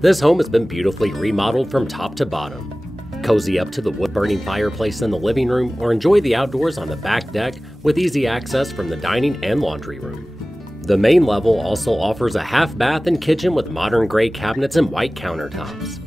This home has been beautifully remodeled from top to bottom. Cozy up to the wood burning fireplace in the living room or enjoy the outdoors on the back deck with easy access from the dining and laundry room. The main level also offers a half bath and kitchen with modern gray cabinets and white countertops.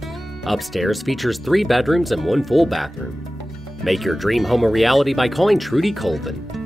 Upstairs features three bedrooms and one full bathroom. Make your dream home a reality by calling Trudie Colvin